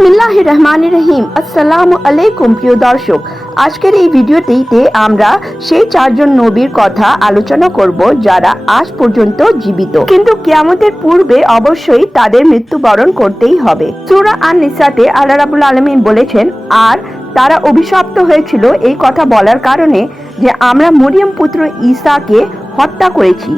বিসমিল্লাহ রহমান রহিম আসসালামু আলাইকুম প্রিয় দর্শক, আজকের এই ভিডিওটিতে আমরা সেই চারজন নবীর কথা আলোচনা করব যারা আজ পর্যন্ত জীবিত। কিন্তু কিয়ামতের পূর্বে অবশ্যই তাদের মৃত্যুবরণ করতেই হবে। সূরা আন নিসাতে আল্লাহ রাবুল আলমিন বলেছেন, আর তারা অভিশপ্ত হয়েছিল এই কথা বলার কারণে যে আমরা মরিয়ম পুত্র ঈসাকে হত্যা করেছি,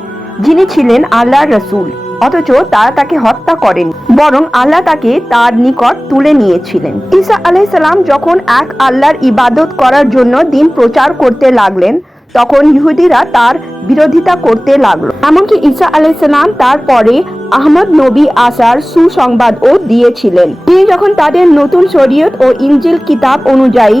যিনি ছিলেন আল্লাহর রসুল, অথচ তারা তাকে হত্যা করেন। বরং আল্লাহ তাকে তার নিকট তুলে নিয়েছিলেন। ঈসা আলাইসাল্লাম যখন এক আল্লাহর ইবাদত করার জন্য দিন প্রচার করতে লাগলেন তখন ইহুদিরা তার বিরোধিতা করতে লাগল। এমনকি ঈসা আলাইসাল্লাম তারপরে আহমদ নবী আসার সুসংবাদও দিয়েছিলেন। তিনি যখন তাদের নতুন শরীয়ত ও ইনজিল কিতাব অনুযায়ী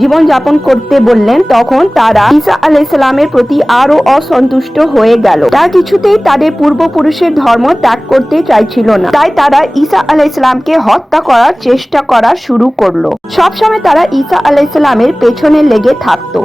জীবনযাপন করতে বললেন, তখন তারা ঈসা আলাইসাল্লামের প্রতি আরও অসন্তুষ্ট হয়ে গেল। তার কিছুতেই তাদের পূর্বপুরুষের ধর্ম ত্যাগ করতে চাইছিল না। তাই তারা ঈসা আলাইসাল্লামকে হত্যা করার চেষ্টা করা শুরু করল। সবসময় তারা ঈসা আলাইসাল্লামের পেছনে লেগে থাকতো।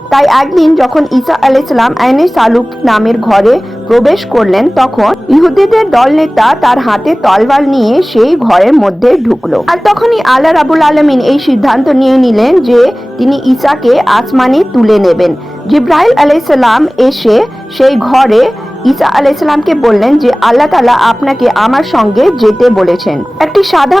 তাই একদিন যখন ঈসা আলাইসালাম আইনে সালুক নামের ঘরে প্রবেশ করলেন, তখন ইহুদিদের দল নেতা তার হাতে তলবার নিয়ে সেই ঘরের মধ্যে ঢুকলো। আর তখনই আল্লাহ রাবুল আলমিন এই সিদ্ধান্ত নিয়ে নিলেন যে তিনি ঈসাকে আসমানে তুলে নেবেন। জিব্রাহিল আলাইসাল্লাম এসে সেই ঘরে ঈসা আলাইসাল্লামকে বললেন যে, আল্লাহ তালা আপনাকে আমার সঙ্গে যেতে বলেছেন। একটি সাদা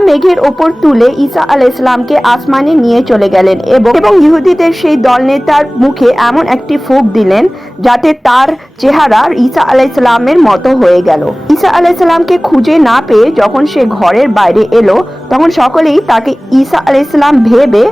মেঘের ওপর তুলে ঈসা আলাইসাল্লামকে আসমানে নিয়ে চলে গেলেন এবং ইহুদিদের সেই দল নেতার মুখে এমন একটি ফুক দিলেন যাতে তার চেহারা ঈসা আলাইসাল্লামের মতো হয়ে গেল। ঈসা আলাইসাল্লামকে খুঁজে না পেয়ে যখন সে ঘরের বাইরে এলো, তখন সকলেই তাকে ঈসা আলাইসাল্লাম ভেবে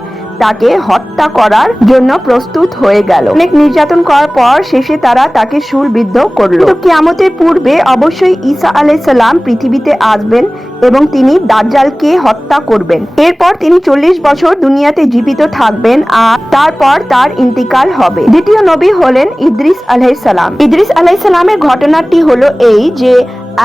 তাকে হত্যা করার জন্য প্রস্তুত হয়ে গেল। অনেক নির্যাতন করার পর শেষে তারা তাকে সুরবিদ্ধ করল। কিয়ামতের পূর্বে অবশ্যই ঈসা আলাইসাল্লাম পৃথিবীতে আসবেন এবং তিনি দাজ্জালকে হত্যা করবেন। এরপর তিনি চল্লিশ বছর দুনিয়াতে জীবিত থাকবেন আর তারপর তার ইন্তিকাল হবে। দ্বিতীয় নবী হলেন ইদ্রিস আলাইসাল্লাম ইদ্রিস আলাইসাল্লামের ঘটনাটি হলো এই যে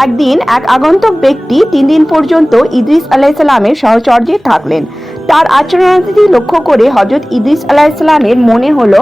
একদিন এক আগন্তুক ব্যক্তি তিন দিন পর্যন্ত ইদ্রিস আলাইসাল্লামের সহচর্যে থাকলেন। তার আচরণাদি লক্ষ্য করে হজরত ইদ্রিস আলাইসাল্লামের মনে হলো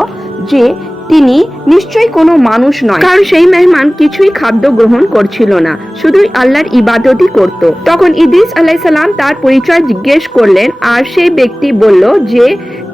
যে তিনি নিশ্চয়ই কোনো মানুষ নয়। কারণ সেই মেহমান কিছুই খাদ্য গ্রহণ করছিল না, শুধুই আল্লাহর ইবাদতই করত। তখন ইদ্রিস আলাইসাল্লাম তার পরিচয় জিজ্ঞেস করলেন, আর সেই ব্যক্তি বলল যে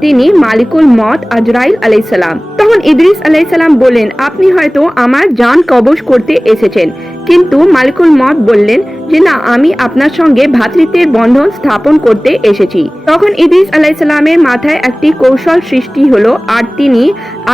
তিনি মালিকুল মত আজরাইল আলাইসাল্লাম তখন ইদ্রিস আলাইসাল্লাম বললেন, আপনি হয়তো আমার জান কবজ করতে এসেছেন। কিন্তু মালিকুল মত বললেন যে, না, আমি আপনার সঙ্গে ভ্রাতৃত্বের বন্ধন স্থাপন করতে এসেছি। তখন ইদ্রিস আলাইসাল্লামের মাথায় একটি কৌশল সৃষ্টি হলো আর তিনি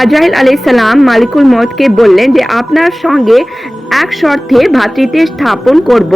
আজরাইল আলাইসাল্লাম মালিকুল মতকে বললেন যে, আপনার সঙ্গে এক শর্তে ভ্রাতৃত্বের স্থাপন করব,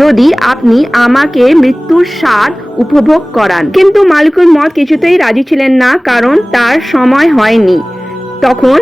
যদি আপনি আমাকে মৃত্যুর স্বাদ উপভোগ করান। কিন্তু মালিকুল মত কিছুতেই রাজি ছিলেন না, কারণ তার সময় হয়নি। তখন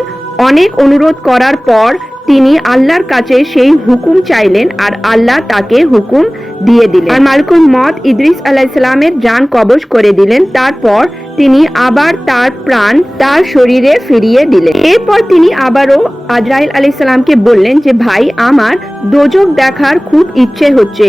অনেক অনুরোধ করার পর তিনি আল্লাহর কাছে সেই হুকুম চাইলেন আর আল্লাহ তাকে হুকুম দিয়ে দিলেন। আর মালিকুল মত ইদ্রিস আলাইসালামের যান কবজ করে দিলেন। তারপর তিনি আবার তার প্রাণ তার শরীরে ফিরিয়ে দিলেন। এরপর তিনি আবারও আজরাইল আলাইসালামকে বললেন যে, ভাই, আমার দোজক দেখার খুব ইচ্ছে হচ্ছে।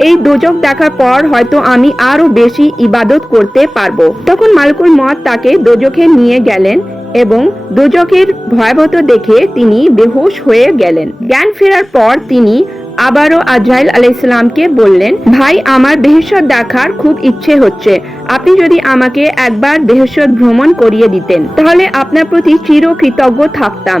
এই দোজক দেখার পর হয়তো আমি আরও বেশি ইবাদত করতে পারব। তখন মালকুল মত তাকে দোজখে নিয়ে গেলেন। এবং দুজকের ভয়াবহ দেখে তিনি বেহুশ হয়ে গেলেন। জ্ঞান ফেরার পর তিনি আবারও আজরাইল আলাইসালামকে বললেন, ভাই, আমার বেহেশত দেখার খুব ইচ্ছে হচ্ছে। আপনি যদি আমাকে একবার বেহেশত ভ্রমণ করিয়ে দিতেন, তাহলে আপনার প্রতি চির কৃতজ্ঞ থাকতাম।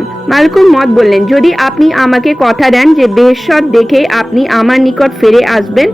মালকুল মত বললেন, যদি আপনি আমাকে কথা দেন যে বেহেশত দেখে আপনি আমার নিকট ফিরে আসবেন,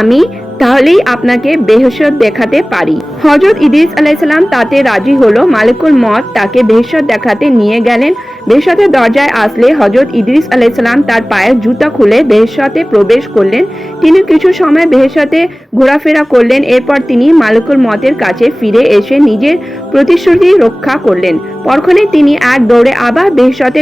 আমি তাহলেই আপনাকে বেহসত দেখাতে পারি। হজরত ইদিস আলাইসাল্লাম তাতে রাজি হলো। মালিকুল মত তাকে বেহসত দেখাতে নিয়ে গেলেন। বেহসতের দরজায় আসলে হজরত ইদ্রিস আলাইসাল্লাম তার পায়ের জুতা খুলে বেহসতে প্রবেশ করলেন। তিনি কিছু সময় বেহসতে ঘোরাফেরা করলেন। এরপর তিনি মালিকুল মতের কাছে ফিরে এসে নিজের প্রতিশ্রুতি রক্ষা করলেন। পরক্ষণে তিনি এক দৌড়ে আবার বেহসতে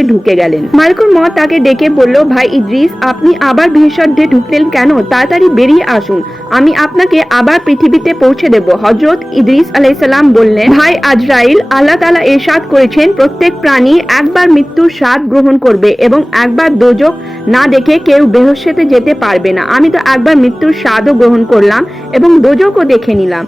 ঢুকে গেলেন। মালিকুল মত তাকে ডেকে বলল, ভাই ইদ্রিস, আপনি আবার দিয়ে ঢুকলেন কেন? তাড়াতাড়ি বেরিয়ে আসুন। আমি আপনাকে আবার পৃথিবীতে পৌঁছে দেব। হজরত ইদ্রিস আলাইসাল্লাম বললেন, ভাই আজরাইল, আল্লাহ তালা এরশাদ করেছেন, প্রত্যেক প্রাণী একবার মৃত্যুর স্বাদ গ্রহণ করবে এবং একবার দোজক না দেখে কেউ বেহসেতে যেতে পারবে না। আমি তো একবার মৃত্যুর স্বাদও গ্রহণ করলাম এবং দোজকও দেখে নিলাম।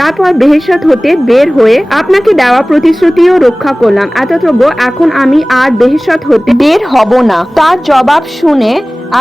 তারপর বেহেশত হতে বের হয়ে আপনাকে দেওয়া প্রতিশ্রুতিও রক্ষা করলাম। এতটুকু এখন আমি আর বেহেশত হতে বের হব না। তার জবাব শুনে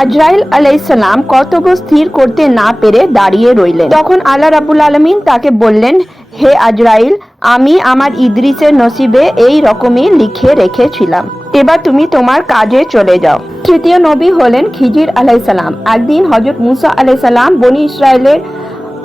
আজরাইল আলাইসালাম কর্তব্য স্থির করতে না পেরে দাঁড়িয়ে রইলেন। তখন আল্লাহ রাবুল আলমিন তাকে বললেন, হে আজরাইল, আমি আমার ইদ্রিসের নসিবে এই রকমই লিখে রেখেছিলাম। এবার তুমি তোমার কাজে চলে যাও। তৃতীয় নবী হলেন খিজির আলাইসালাম একদিন হজরত মুসা আলাইসালাম বনি ইসরায়েলের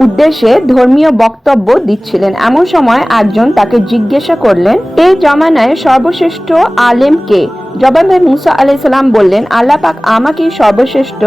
উদ্দেশ্যে ধর্মীয় বক্তব্য দিচ্ছিলেন। এমন সময় একজন তাকে জিজ্ঞাসা করলেন এই জমানায় সর্বশ্রেষ্ঠ আলেম কে? জবাবে মুসা আলাইসাল্লাম বললেন, আল্লাহ পাক আমাকে সর্বশ্রেষ্ঠ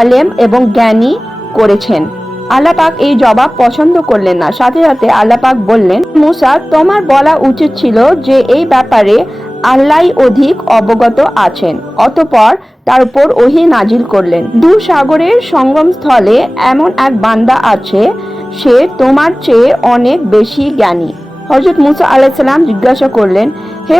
আলেম এবং জ্ঞানী করেছেন। আল্লাহ পাক এই জবাব পছন্দ করলেন না। সাথে সাথে আল্লাহ পাক বললেন, মুসা, তোমার বলা উচিত ছিল যে এই ব্যাপারে আল্লাহ অধিক অবগত আছেন, অতপর তার উপর ওহি নাজিল করলেন। দু সাগরের সঙ্গমস্থলে এমন এক বান্দা আছে, সে তোমার চেয়ে অনেক বেশি জ্ঞানী। হজরত মুসা আলাইসাল্লাম জিজ্ঞাসা করলেন, হে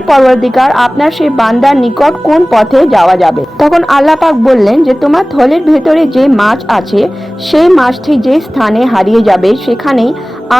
পরবর্তীকার, আপনার সেই বান্দার নিকট কোন পথে যাওয়া যাবে? তখন আল্লাহ পাক বললেন যে, তোমার থলের ভেতরে যে মাছ আছে, সেই মাছটি যে স্থানে হারিয়ে যাবে, সেখানেই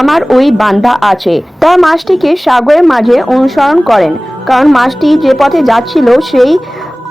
আমার ওই বান্দা আছে। তার মাছটিকে সাগরের মাঝে অনুসরণ করেন, কারণ মাছটি যে পথে যাচ্ছিল, সেই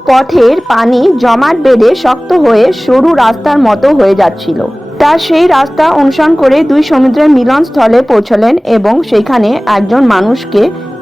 পথের পানি জমাট বেঁধে শক্ত হয়ে সরু রাস্তার মতো হয়ে যাচ্ছিল। তার সেই রাস্তা অনুসরণ করে দুই সমুদ্রের মিলন স্থলে পৌঁছলেন এবং সেখানে একজন মানুষকে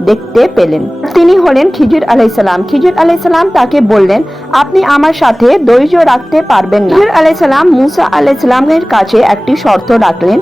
দেখতে পেলেন। তিনি হলেন খিজির আলাইসালাম খিজির আলাইসালাম তাকে বললেন, আপনি আমার সাথে ধৈর্য রাখতে পারবেন না। খিজির আলাইসালাম মুসা আলাইসালামের কাছে একটি শর্ত রাখলেন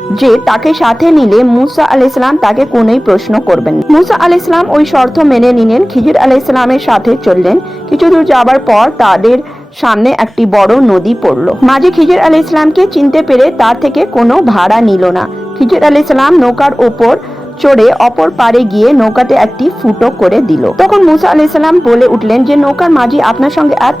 যে তাকে সাথে নিলে মুসা আলাইসালাম তাকে কোনোই প্রশ্ন করবেন। মুসা আলাইসালাম ওই শর্ত মেনে নিলেন। খিজির আলাইসালামের সাথে চললেন। কিছু দূর যাবার পর তাদের সামনে একটি বড় নদী পড়ল। মাঝে খিজির আলাই ইসলামকে চিনতে পেরে তার থেকে কোনো ভাড়া নিল না। খিজির আলাই ইসলাম নৌকার ওপর চড়ে অপর পারে গিয়ে নৌকাতে একটি ফুটো করে দিল। তখন মুসা আলাই সাল্লাম বলে উঠলেন যে, নৌকার মাঝি আপনার সঙ্গে এত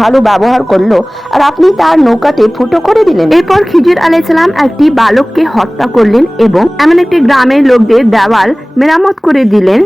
ভালো ব্যবহার করল আর আপনি তার নৌকাতে ফুটো করে দিলেন। এরপর খিজির আলাই সাল্লাম একটি বালককে হত্যা করলেন এবং এমন একটি গ্রামের লোকদের দেওয়াল মেরামত করে দিলেন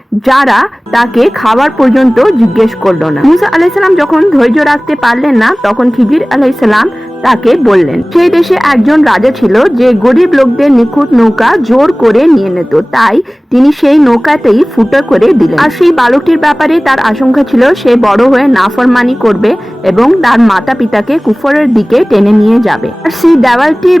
যারা তাকে খাবার পর্যন্ত জিজ্ঞেস করল না। মুসা আলাইসাল্লাম যখন ধৈর্য রাখতে পারলেন না, তখন খিজির আলাইসাল্লাম তাকে বললেন। সেই দেশে একজন রাজা ছিল যে গরিব লোকদের নিখুঁত নৌকা জোর করে নিয়ে নিত। তাই তিনি সেই নৌকাতেই ফুটো করে দিলেন। আর সেই বালকটির ব্যাপারে তার আশঙ্কা ছিল, সে বড় হয়ে নাফরমানি করবে এবং তার মাতা পিতাকে কুফরের দিকে টেনে নিয়ে যাবে। আর সেই দেওয়ালটির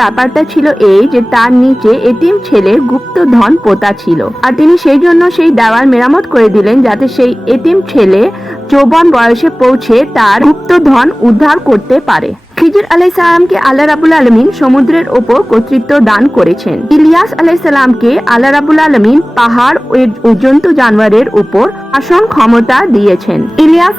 ব্যাপারটা ছিল এই যে তার নিচে এটিম ছেলের গুপ্ত ধন পোতা ছিল। আর তিনি সেই জন্য সেই দেওয়াল মেরামত করে দিলেন যাতে সেই এটিম ছেলে যৌবন বয়সে পৌঁছে তার গুপ্ত ধন উদ্ধার করতে পারে। খিজির আলাই সালামকে আল্লাহ রাবুল আলমিন সমুদ্রের ওপর কর্তৃত্ব দান করেছেন। ইলিয়াস আলাই সালামকে আল্লাহ রাবুল আলমিন পাহাড় ও জন্তু জানোয়ারের উপর আসন ক্ষমতা দিয়েছেন। ইলিয়াস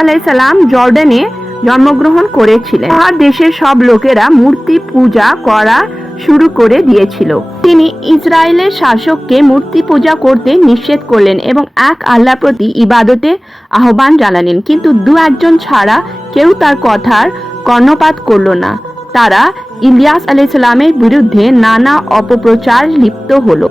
আলাই সালাম জর্ডানে জন্মগ্রহণ করেছিলেন। পাহাড় দেশের সব লোকেরা মূর্তি পূজা করা শুরু করে দিয়েছিল। তিনি ইসরায়েলের শাসককে মূর্তি পূজা করতে নিষেধ করলেন এবং এক আল্লাহ প্রতি ইবাদতে আহ্বান জানালেন। কিন্তু দু একজন ছাড়া কেউ তার কথার কর্ণপাত করল না। তারা ইলিয়াস আলাইসালামের বিরুদ্ধে নানা অপপ্রচার লিপ্ত হলো।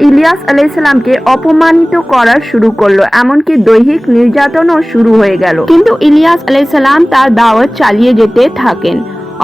ইলিয়াস আলাইসালামকে অপমানিত করা শুরু করল, এমনকি দৈহিক নির্যাতনও শুরু হয়ে গেল। কিন্তু ইলিয়াস আলাইসালাম তার দাওয়াত চালিয়ে যেতে থাকেন।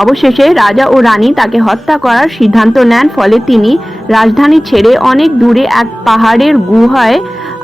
অবশেষে রাজা ও রানী তাকে হত্যা করার সিদ্ধান্ত নেন, ফলে তিনি রাজধানী ছেড়ে অনেক দূরে এক পাহাড়ের গুহায়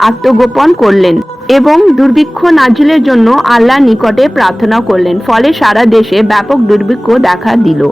আত্মগোপন করলেন। এবং দুর্ভিক্ষ নাজিলের জন্য আল্লাহর নিকটে প্রার্থনা করলেন। ফলে সারা দেশে ব্যাপক দুর্ভিক্ষ দেখা দিল।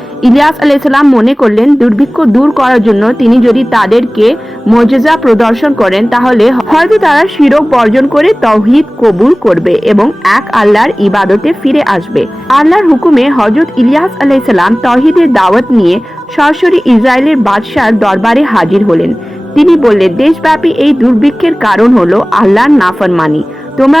ইলিয়াস আলাইসাল্লাম মনে করলেন, দুর্ভিক্ষ দূর করার জন্য তিনি যদি তাদেরকে মজেজা প্রদর্শন করেন, তাহলে হয়তো তারা শিরক বর্জন করে তৌহিদ কবুল করবে এবং এক আল্লাহর ইবাদতে ফিরে আসবে। আল্লাহর হুকুমে হজরত ইলিয়াস আলাইসাল্লাম তৌহিদের দাওয়াত নিয়ে সরাসরি ইসরায়েলের বাদশার দরবারে হাজির হলেন। তিনি বললেন, দেশব্যাপী এই দুর্ভিক্ষের কারণ হলো আল্লাহর নাফরমানি। তোমরা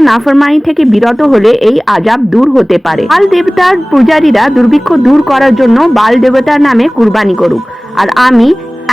নাফরমানি থেকে বিরত হলে এই আজাব দূর হতে পারে। বাল দেবতার পূজারীরা দুর্ভিক্ষ দূর করার জন্য বাল দেবতার নামে কুরবানি করুক। আর আমি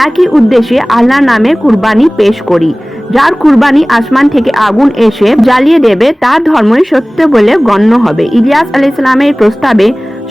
একই উদ্দেশ্যে আল্লাহর নামে কুরবানি পেশ করি। যার কুরবানি আসমান থেকে আগুন এসে জ্বালিয়ে দেবে, তার ধর্মই সত্য বলে গণ্য হবে। ইলিয়াস আলাইসালামের প্রস্তাবে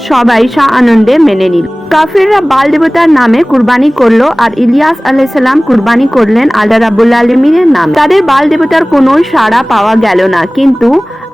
সবাই সা আনন্দে মেনে নিল। কাফিররা বাল দেবতার নামে কুরবানি করল আর ইলিয়াস আলাইসাল্লাম কুরবানি করলেন আল্লাহ রাবুল্লা আলমিনের নাম। তাদের বাল দেবতার কোনো সাড়া পাওয়া গেল না, কিন্তু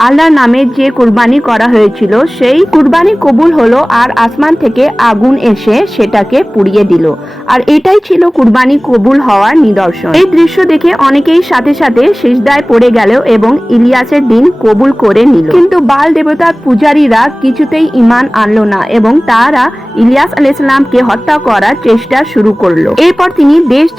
আল্লাহর নামে যে কুরবানি করা হয়েছিল, সেই কুরবানি কবুল হলো আর আসমান থেকে আগুন এসে সেটাকে পুড়িয়ে দিল। আর এটাই ছিল কুরবানি কবুল হওয়ার নিদর্শন। এই দৃশ্য দেখে অনেকেই সাথে সাথে শেষদায় পড়ে গেল এবং ইলিয়াসের দিন কবুল করে নিল। কিন্তু বাল দেবতার পূজারীরা কিছুতেই ইমান মানল না এবং তারা ইলিয়াস আলাইসাল্লামকে হত্যা করার চেষ্টা শুরু করল। এরপর তিনি দেশ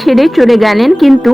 ছেড়ে চলে গেলেন, কিন্তু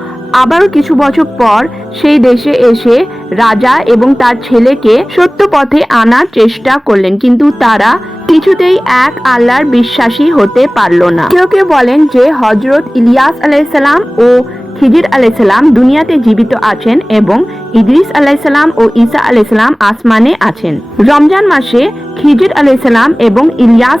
আবারও কিছু বছর পর সেই দেশে এসে রাজা এবং তার ছেলেকে সত্য পথে আনার চেষ্টা করলেন। কিন্তু তারা কিছুতেই এক আল্লাহর বিশ্বাসী হতে পারল না। কেউ কেউ বলেন যে হজরত ইলিয়াস আলাইসাল্লাম ও খিজির আলাইসাল্লাম দুনিয়াতে জীবিত আছেন এবং ইদ্রিস আলাইসাল্লাম ও ঈসা আলাইসাল্লাম আসমানে আছেন। রমজান মাসে খিজির আলাইসাল্লাম এবং ইলিয়াস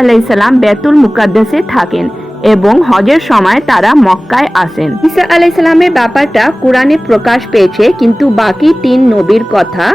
আলাইসাল্লাম বেতুল মুকাদ্দাসে থাকেন এবং হজের সময় তারা মক্কায় আসেন। ঈসা আলাইসাল্লামের ব্যাপারটা কোরআনে প্রকাশ পেয়েছে, কিন্তু বাকি তিন নবীর কথা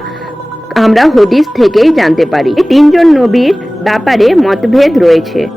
আমরা হদিস থেকেই জানতে পারি। তিনজন নবীর ব্যাপারে মতভেদ রয়েছে।